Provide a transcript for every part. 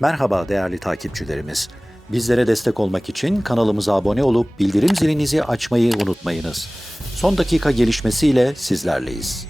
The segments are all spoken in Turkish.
Merhaba değerli takipçilerimiz. Bizlere destek olmak için kanalımıza abone olup bildirim zilinizi açmayı unutmayınız. Son dakika gelişmesiyle sizlerleyiz.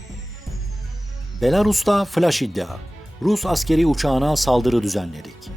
Belarus'ta flash iddia. Rus askeri uçağına saldırı düzenledik.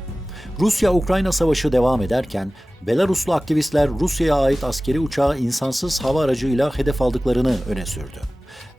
Rusya-Ukrayna savaşı devam ederken Belaruslu aktivistler Rusya'ya ait askeri uçağı insansız hava aracıyla hedef aldıklarını öne sürdü.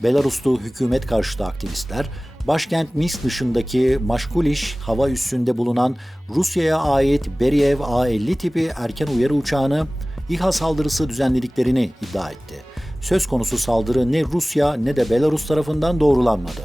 Belaruslu hükümet karşıtı aktivistler başkent Minsk dışındaki Maşkuliş hava üssünde bulunan Rusya'ya ait Beriev A-50 tipi erken uyarı uçağını İHA saldırısı düzenlediklerini iddia etti. Söz konusu saldırı ne Rusya ne de Belarus tarafından doğrulanmadı.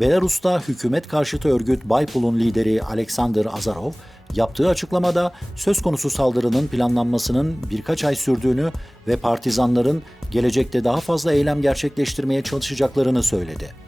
Belarus'ta hükümet karşıtı örgüt Baypol'un lideri Alexander Azarov yaptığı açıklamada söz konusu saldırının planlanmasının birkaç ay sürdüğünü ve partizanların gelecekte daha fazla eylem gerçekleştirmeye çalışacaklarını söyledi.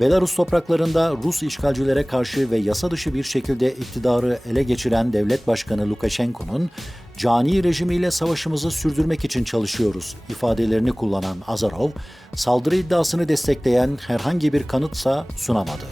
Belarus topraklarında Rus işgalcilere karşı ve yasa dışı bir şekilde iktidarı ele geçiren devlet başkanı Lukashenko'nun cani rejimiyle savaşımızı sürdürmek için çalışıyoruz ifadelerini kullanan Azarov, saldırı iddiasını destekleyen herhangi bir kanıtsa sunamadı.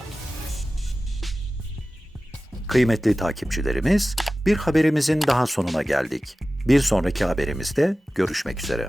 Kıymetli takipçilerimiz, bir haberimizin daha sonuna geldik. Bir sonraki haberimizde görüşmek üzere.